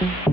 Bye.